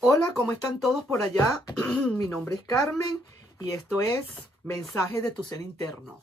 Hola, ¿cómo están todos por allá? Mi nombre es Carmen y esto es Mensaje de tu Ser Interno.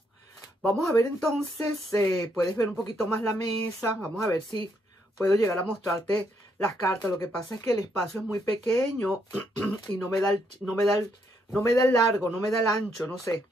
Vamos a ver entonces, eh, puedes ver un poquito más la mesa, vamos a ver si puedo llegar a mostrarte las cartas. Lo que pasa es que el espacio es muy pequeño y no me da el, no me da no me da el largo, no me da el ancho, no sé.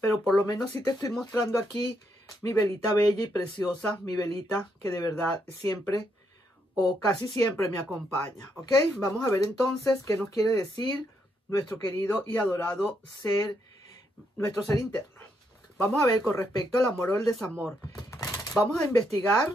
Pero por lo menos sí te estoy mostrando aquí mi velita bella y preciosa, mi velita que de verdad siempre o casi siempre me acompaña, ¿ok? Vamos a ver entonces qué nos quiere decir nuestro querido y adorado ser, nuestro ser interno. Vamos a ver con respecto al amor o el desamor. Vamos a investigar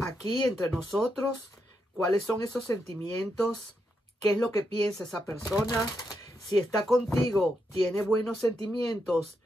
aquí entre nosotros cuáles son esos sentimientos, qué es lo que piensa esa persona, si está contigo, tiene buenos sentimientos,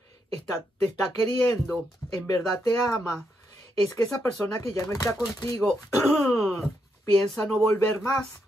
te está queriendo, en verdad te ama, es que esa persona que ya no está contigo piensa no volver más,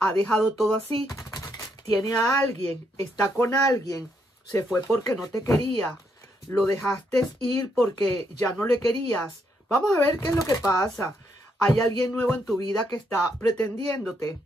ha dejado todo así, tiene a alguien, está con alguien, se fue porque no te quería, lo dejaste ir porque ya no le querías. Vamos a ver qué es lo que pasa. Hay alguien nuevo en tu vida que está pretendiéndote.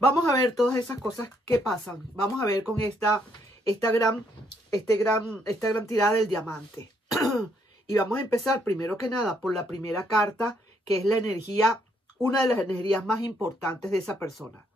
Vamos a ver todas esas cosas que pasan. Vamos a ver con esta, esta, gran, este gran, esta gran tirada del diamante. y vamos a empezar primero que nada por la primera carta, que es la energía una de las energías más importantes de esa persona.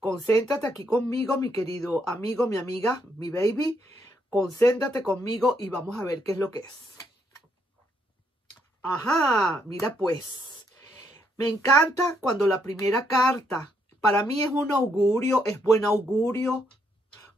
Concéntrate aquí conmigo, mi querido amigo, mi amiga, mi baby. Concéntrate conmigo y vamos a ver qué es lo que es. Ajá, mira pues. Me encanta cuando la primera carta, para mí es un augurio, es buen augurio,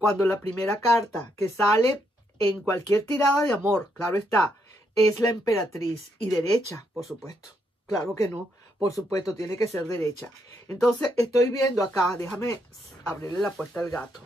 cuando la primera carta que sale en cualquier tirada de amor, claro está, es la emperatriz y derecha, por supuesto. Claro que no por supuesto, tiene que ser derecha. Entonces, estoy viendo acá, déjame abrirle la puerta al gato.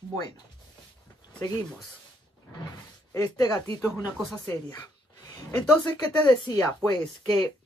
Bueno, seguimos. Este gatito es una cosa seria. Entonces, ¿qué te decía? Pues que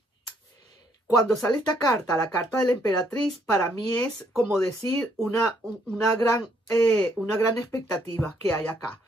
cuando sale esta carta, la carta de la emperatriz, para mí es como decir una, una, gran, eh, una gran expectativa que hay acá.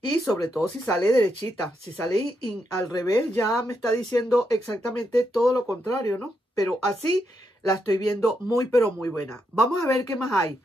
Y sobre todo si sale derechita. Si sale al revés, ya me está diciendo exactamente todo lo contrario, ¿no? Pero así la estoy viendo muy, pero muy buena. Vamos a ver qué más hay.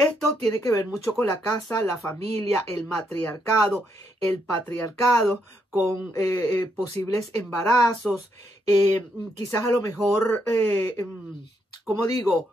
Esto tiene que ver mucho con la casa, la familia, el matriarcado, el patriarcado, con eh, eh, posibles embarazos, eh, quizás a lo mejor, em, como digo,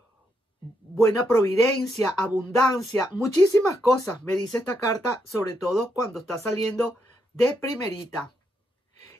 buena providencia, abundancia, muchísimas cosas, me dice esta carta, sobre todo cuando está saliendo de primerita.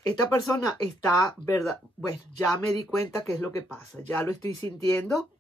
Esta persona está, verdad, bueno, ya me di cuenta qué es lo que pasa, ya lo estoy sintiendo,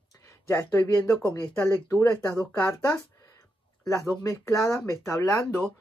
ya estoy viendo con esta lectura, estas dos cartas, las dos mezcladas, me está hablando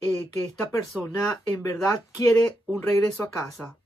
eh, que esta persona en verdad quiere un regreso a casa.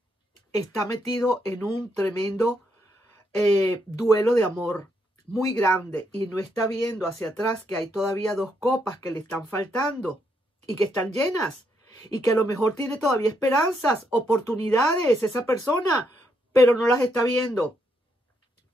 Está metido en un tremendo eh, duelo de amor muy grande y no está viendo hacia atrás que hay todavía dos copas que le están faltando y que están llenas y que a lo mejor tiene todavía esperanzas, oportunidades esa persona, pero no las está viendo.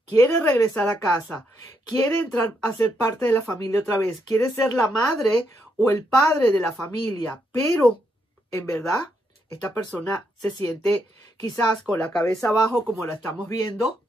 Quiere regresar a casa, quiere entrar a ser parte de la familia otra vez, quiere ser la madre o el padre de la familia, pero en verdad esta persona se siente quizás con la cabeza abajo como la estamos viendo,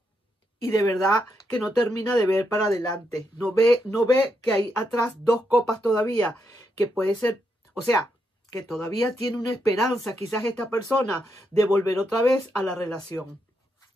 y de verdad que no termina de ver para adelante. No ve, no ve que hay atrás dos copas todavía, que puede ser, o sea, que todavía tiene una esperanza, quizás esta persona, de volver otra vez a la relación.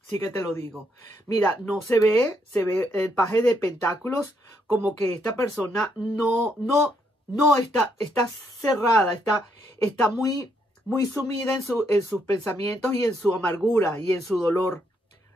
Sí que te lo digo. Mira, no se ve, se ve el paje de pentáculos como que esta persona no, no, no está, está cerrada, está, está muy, muy sumida en, su, en sus pensamientos y en su amargura y en su dolor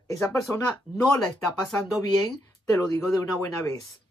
esa persona no la está pasando bien, te lo digo de una buena vez.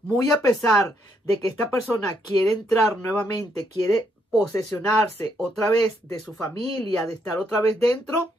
Muy a pesar de que esta persona quiere entrar nuevamente, quiere posesionarse otra vez de su familia, de estar otra vez dentro,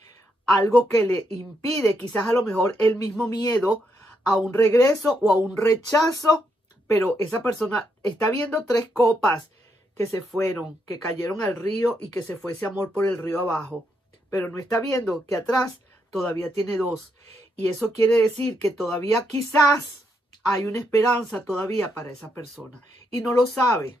algo que le impide quizás a lo mejor el mismo miedo a un regreso o a un rechazo, pero esa persona está viendo tres copas que se fueron, que cayeron al río y que se fue ese amor por el río abajo, pero no está viendo que atrás todavía tiene dos. Y eso quiere decir que todavía quizás hay una esperanza todavía para esa persona. Y no lo sabe.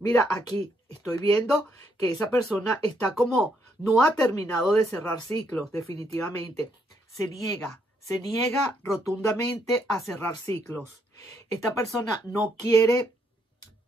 Mira, aquí Estoy viendo que esa persona está como, no ha terminado de cerrar ciclos, definitivamente. Se niega, se niega rotundamente a cerrar ciclos. Esta persona no quiere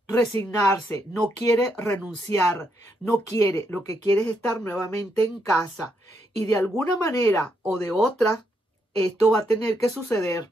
resignarse, no quiere renunciar, no quiere, lo que quiere es estar nuevamente en casa. Y de alguna manera o de otra, esto va a tener que suceder.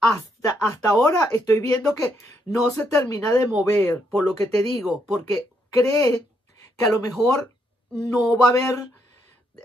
Hasta, hasta ahora estoy viendo que no se termina de mover, por lo que te digo, porque cree que a lo mejor no va a haber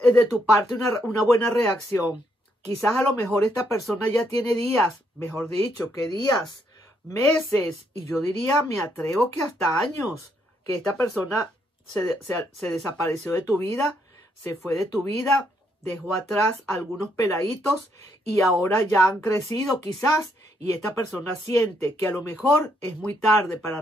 eh, de tu parte una, una buena reacción. Quizás a lo mejor esta persona ya tiene días, mejor dicho, que días meses y yo diría, me atrevo que hasta años, que esta persona se, se, desapareció de tu vida, se fue de tu vida, dejó atrás algunos peladitos y ahora ya han crecido quizás y esta persona siente que a lo mejor es muy tarde para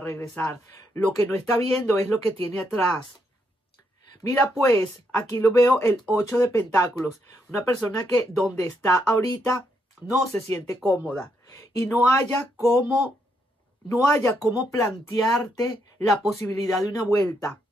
regresar. Lo que no está viendo es lo que tiene atrás. Mira pues, aquí lo veo el 8 de pentáculos. Una persona que donde está ahorita no se siente cómoda y no haya cómo, no haya cómo plantearte la posibilidad de una vuelta.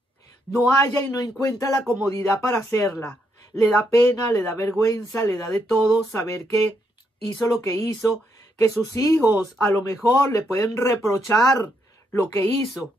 No haya y no encuentra la comodidad para hacerla. Le da pena, le da vergüenza, le da de todo saber que hizo lo que hizo, que sus hijos a lo mejor le pueden reprochar lo que hizo.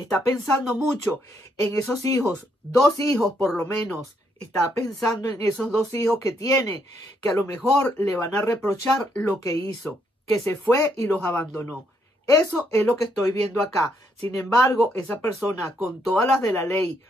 Está pensando mucho en esos hijos, dos hijos por lo menos, está pensando en esos dos hijos que tiene, que a lo mejor le van a reprochar lo que hizo, que se fue y los abandonó. Eso es lo que estoy viendo acá. Sin embargo, esa persona con todas las de la ley,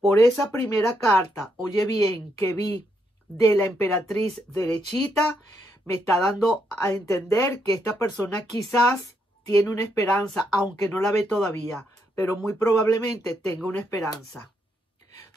por esa primera carta, oye bien, que vi de la emperatriz derechita, me está dando a entender que esta persona quizás tiene una esperanza, aunque no la ve todavía, pero muy probablemente tenga una esperanza.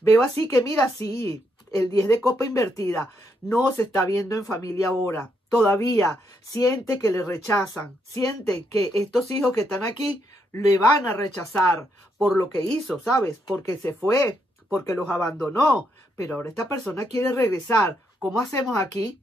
Veo así que, mira, sí, el 10 de copa invertida no se está viendo en familia ahora. Todavía siente que le rechazan, siente que estos hijos que están aquí le van a rechazar por lo que hizo, ¿sabes? Porque se fue, porque los abandonó. Pero ahora esta persona quiere regresar. ¿Cómo hacemos aquí?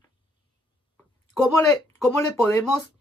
¿Cómo le, cómo le podemos,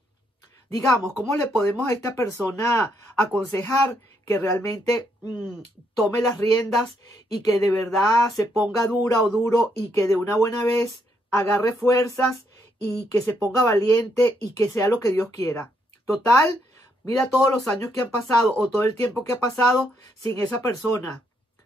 digamos, cómo le podemos a esta persona aconsejar que realmente mm, tome las riendas y que de verdad se ponga dura o duro y que de una buena vez agarre fuerzas y que se ponga valiente y que sea lo que Dios quiera. Total, mira todos los años que han pasado o todo el tiempo que ha pasado sin esa persona.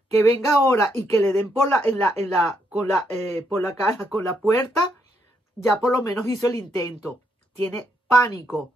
Que venga ahora y que le den por la, en la, en la, con la, eh, por la cara, con la puerta, ya por lo menos hizo el intento. Tiene pánico,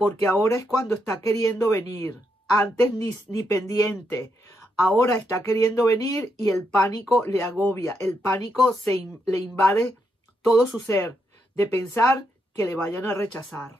porque ahora es cuando está queriendo venir antes ni, pendiente. Ahora está queriendo venir y el pánico le agobia. El pánico se, le invade todo su ser de pensar que le vayan a rechazar.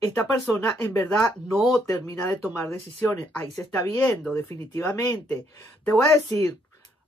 Esta persona en verdad no termina de tomar decisiones. Ahí se está viendo definitivamente. Te voy a decir,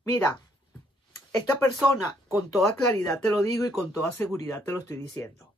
mira, esta persona con toda claridad te lo digo y con toda seguridad te lo estoy diciendo.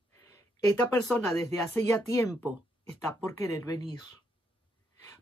Esta persona desde hace ya tiempo está por querer venir.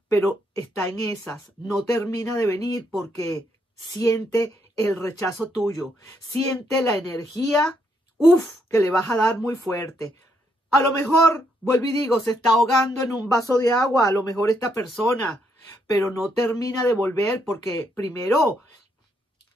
Pero está en esas, no termina de venir porque siente el rechazo tuyo, siente la energía, uff, que le vas a dar muy fuerte. A lo mejor, vuelvo y digo, se está ahogando en un vaso de agua, a lo mejor esta persona, pero no termina de volver porque primero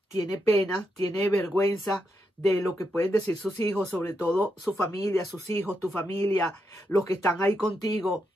tiene pena, tiene vergüenza, de lo que pueden decir sus hijos, sobre todo su familia, sus hijos, tu familia, los que están ahí contigo,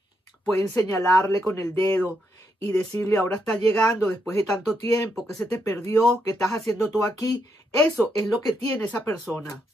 pueden señalarle con el dedo y decirle ahora está llegando después de tanto tiempo, que se te perdió, que estás haciendo tú aquí. Eso es lo que tiene esa persona.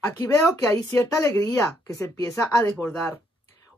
Aquí veo que hay cierta alegría que se empieza a desbordar.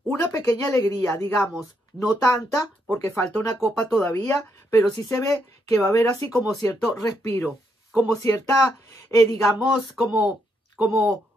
Una pequeña alegría, digamos, no tanta porque falta una copa todavía, pero sí se ve que va a haber así como cierto respiro como cierta, eh, digamos, como, como,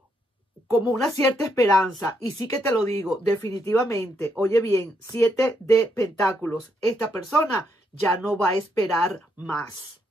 como una cierta esperanza. Y sí que te lo digo, definitivamente, oye bien, siete de pentáculos. Esta persona ya no va a esperar más.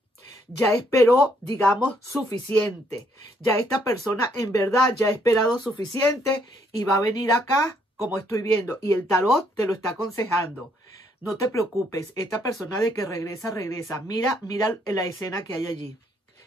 Ya esperó, digamos, suficiente. Ya esta persona en verdad ya ha esperado suficiente y va a venir acá, como estoy viendo. Y el tarot te lo está aconsejando. No te preocupes, esta persona de que regresa, regresa. Mira, mira la escena que hay allí.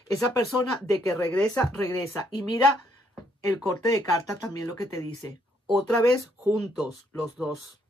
Esa persona de que regresa, regresa. Y mira el corte de carta también lo que te dice. Otra vez juntos los dos.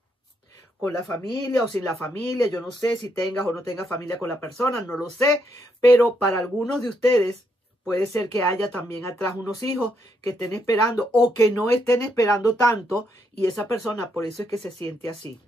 con la familia o sin la familia. Yo no sé si tengas o no tengas familia con la persona, no lo sé. Pero para algunos de ustedes puede ser que haya también atrás unos hijos que estén esperando o que no estén esperando tanto y esa persona por eso es que se siente así.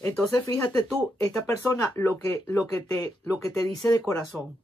Entonces fíjate tú, esta persona lo que, lo que, te, lo que te dice de corazón.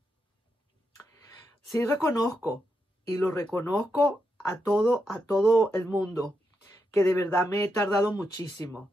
Sí reconozco y lo reconozco a todo, a todo el mundo que de verdad me he tardado muchísimo.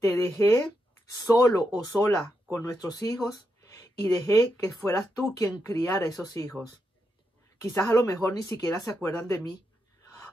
Te dejé solo o sola con nuestros hijos y dejé que fueras tú quien criara esos hijos. Quizás a lo mejor ni siquiera se acuerdan de mí.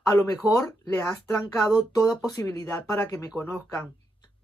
A lo mejor le has trancado toda posibilidad para que me conozcan.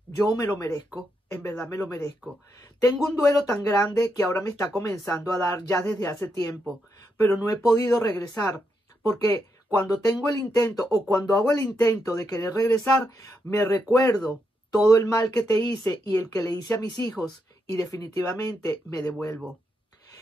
Yo me lo merezco, en verdad me lo merezco. Tengo un duelo tan grande que ahora me está comenzando a dar ya desde hace tiempo, pero no he podido regresar porque cuando tengo el intento o cuando hago el intento de querer regresar, me recuerdo todo el mal que te hice y el que le hice a mis hijos y definitivamente me devuelvo.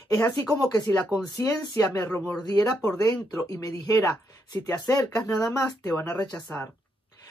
Es así como que si la conciencia me remordiera por dentro y me dijera, si te acercas nada más, te van a rechazar.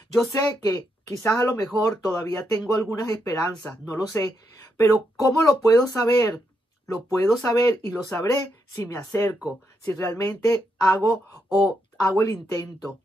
Yo sé que quizás a lo mejor todavía tengo algunas esperanzas, no lo sé, pero ¿cómo lo puedo saber? Lo puedo saber y lo sabré si me acerco, si realmente hago o hago el intento.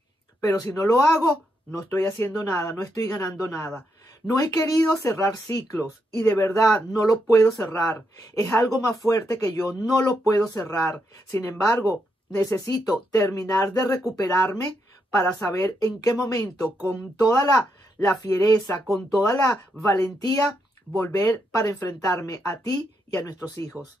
Pero si no lo hago, no estoy haciendo nada, no estoy ganando nada. No he querido cerrar ciclos y de verdad no lo puedo cerrar. Es algo más fuerte que yo, no lo puedo cerrar. Sin embargo, necesito terminar de recuperarme para saber en qué momento, con toda la, la fiereza, con toda la valentía, volver para enfrentarme a ti y a nuestros hijos.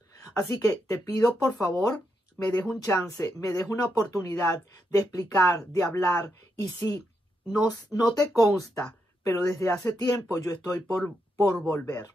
Así que te pido por favor me dejo un chance, me dejo una oportunidad de explicar, de hablar. Y si no, no te consta, pero desde hace tiempo yo estoy por, por volver.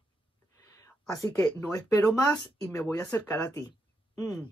Así que no espero más y me voy a acercar a ti. Mm,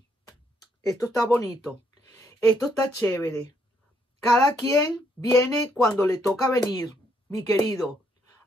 esto está bonito. Esto está chévere. Cada quien viene cuando le toca venir, mi querido.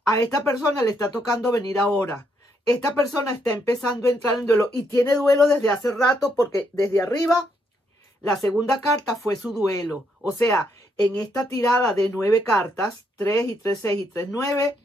A esta persona le está tocando venir ahora esta persona está empezando a entrar en duelo y tiene duelo desde hace rato porque desde arriba la segunda carta fue su duelo. O sea, en esta tirada de nueve cartas, tres y tres, seis y tres, nueve,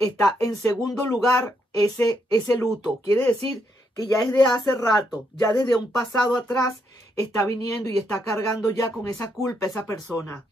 está en segundo lugar ese, ese luto. Quiere decir que ya es de hace rato, ya desde un pasado atrás está viniendo y está cargando ya con esa culpa esa persona.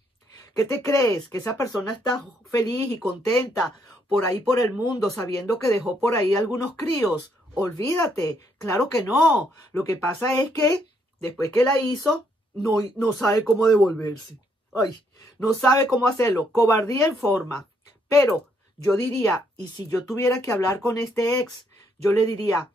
¿Qué te crees? Que esa persona está feliz y contenta por ahí por el mundo sabiendo que dejó por ahí algunos críos. Olvídate, claro que no. Lo que pasa es que después que la hizo, no, no sabe cómo devolverse. Ay, no sabe cómo hacerlo. Cobardía en forma. Pero yo diría, y si yo tuviera que hablar con este ex, yo le diría,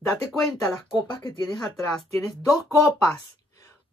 date cuenta las copas que tienes atrás. Tienes dos copas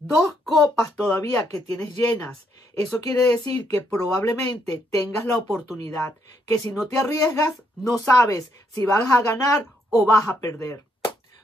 dos copas todavía que tienes llenas. Eso quiere decir que probablemente tengas la oportunidad, que si no te arriesgas, no sabes si vas a ganar o vas a perder.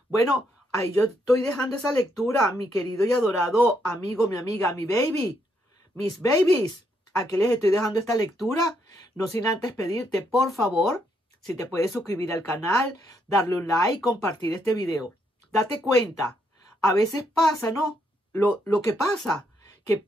Bueno, ahí yo estoy dejando esa lectura, mi querido y adorado amigo, mi amiga, mi baby, mis babies. Aquí les estoy dejando esta lectura, no sin antes pedirte, por favor, si te puedes suscribir al canal, darle un like, compartir este video. Date cuenta, a veces pasa, ¿no? Lo, que pasa, que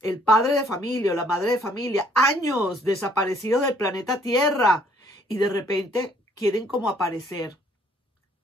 el padre de familia o la madre de familia, años desaparecidos del planeta Tierra, y de repente quieren como aparecer.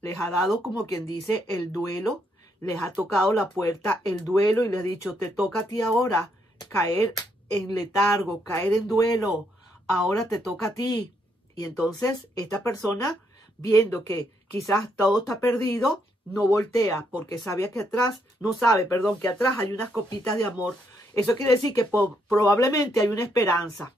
Les ha dado, como quien dice, el duelo, les ha tocado la puerta el duelo y les ha dicho, te toca a ti ahora caer en letargo, caer en duelo, ahora te toca a ti. Y entonces esta persona, viendo que quizás todo está perdido, no voltea porque sabe que atrás, no sabe, perdón, que atrás hay unas copitas de amor. Eso quiere decir que probablemente hay una esperanza.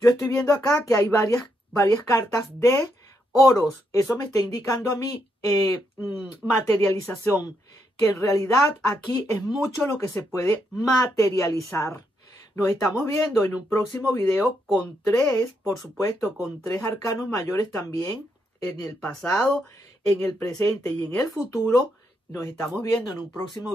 Yo estoy viendo acá que hay varias, varias cartas de oros. Eso me está indicando a mí eh, mm, materialización, que en realidad aquí es mucho lo que se puede materializar. Nos estamos viendo en un próximo video con tres, por supuesto, con tres arcanos mayores también en el pasado en el presente y en el futuro. Nos estamos viendo en un próximo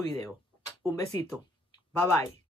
video. Un besito. Bye bye.